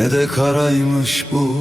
Ne de karaymış bu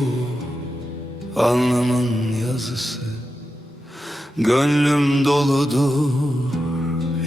Alnımın yazısı. Gönlüm doludur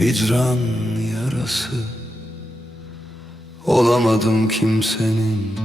Hicran yarası. Olamadım kimsenin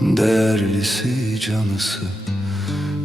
Değerlisi canısı.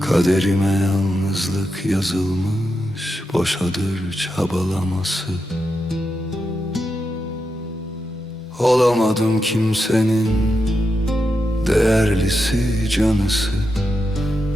Kaderime yalnızlık yazılmış Boşadır çabalaması. Olamadım kimsenin Değerlisi canısı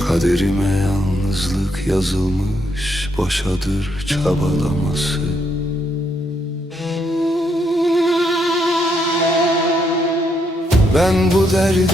Kaderime yalnızlık yazılmış Boşadır çabalaması. Ben bu derdim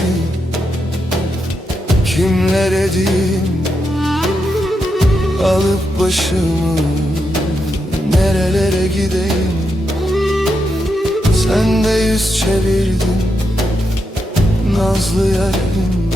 Kimlere diyeyim Alıp başımı Nerelere gideyim? Sen de yüz çevirdin Nazlı yarim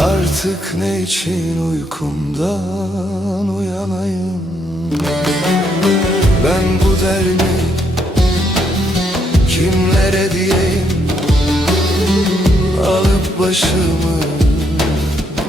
Artık ne için uykumdan uyanayım? Ben bu derdi kimlere diyeyim? Alıp başımı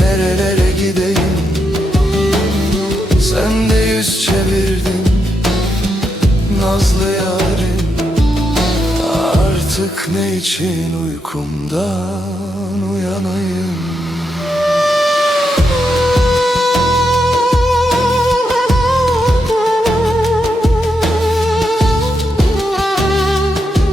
nerelere gideyim? Sen de yüz çevirdin Nazlı yarim ne için uykumdan uyanayım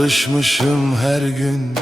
Alışmışım her gün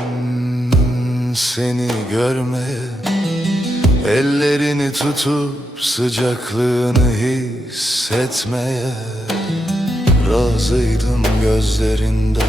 seni görmeye. Ellerini tutup sıcaklığını hissetmeye. Razıydım gözlerinde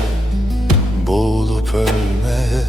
boğulup ölmeye.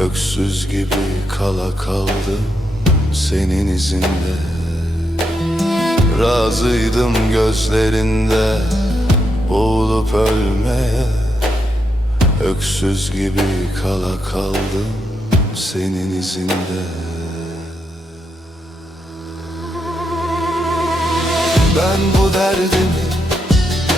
Öksüz gibi kala kaldım senin izinde. Razıydım gözlerinde boğulup ölmeye Öksüz gibi kala kaldım senin izinde. Ben bu derdimi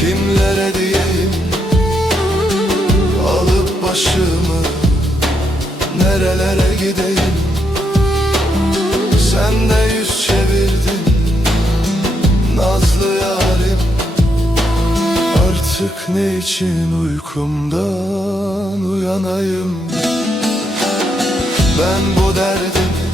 kimlere diyeyim? Alıp başımı nerelere gideyim Artık ne için uykumdan uyanayım? Ben bu derdimi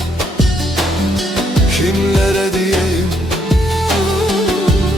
kimlere diyeyim?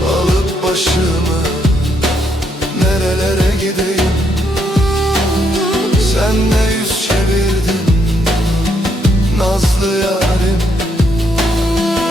Alıp başımı nerelere gideyim? Sen de yüz çevirdin Nazlı yarim?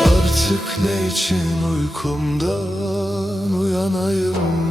Artık ne için uykumdan uyanayım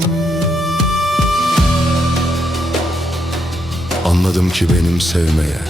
Anladım ki benim sevmeye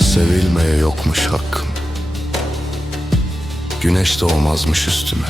Sevilmeye yokmuş hakkım. Güneş doğmazmış üstüme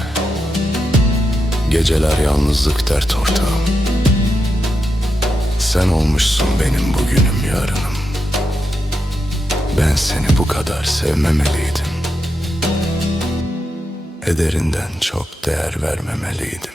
Geceler yalnızlık dert ortağım. Sen olmuşsun benim bugünüm yarınım. Ben seni bu kadar sevmemeliydim. Ederinden çok değer vermemeliydim.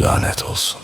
Lanet olsun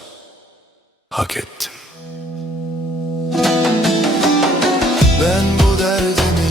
Hak ettim. Ben bu derdimi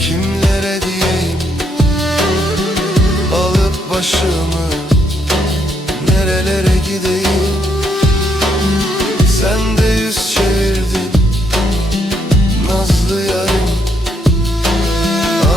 kimlere diyeyim? Alıp başımı nerelere gideyim? Sen de yüz çevirdin Nazlı yarim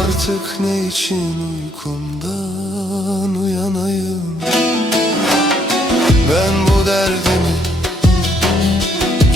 Artık ne için uykumdan Ben bu derdimi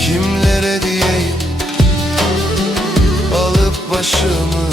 kimlere diyeyim? Alıp başımı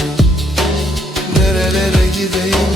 nerelere gideyim?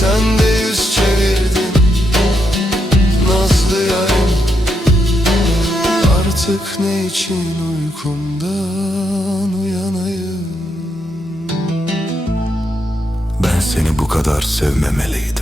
Sen de yüz çevirdin Nazlı yarim Artık ne için uykumdan uyanayım? Ben seni bu kadar sevmemeliydim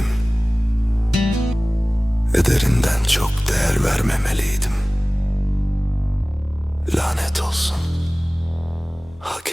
kaderinden çok değer vermemeliydim. Lanet olsun. Hak